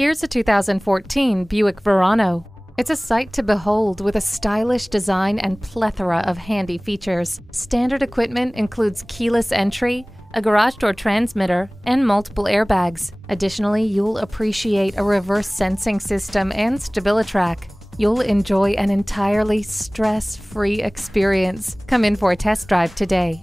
Here's a 2014 Buick Verano. It's a sight to behold with a stylish design and plethora of handy features. Standard equipment includes keyless entry, a garage door transmitter, and multiple airbags. Additionally, you'll appreciate a reverse sensing system and StabiliTrak. You'll enjoy an entirely stress free experience. Come in for a test drive today.